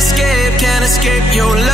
escape, can't escape your love.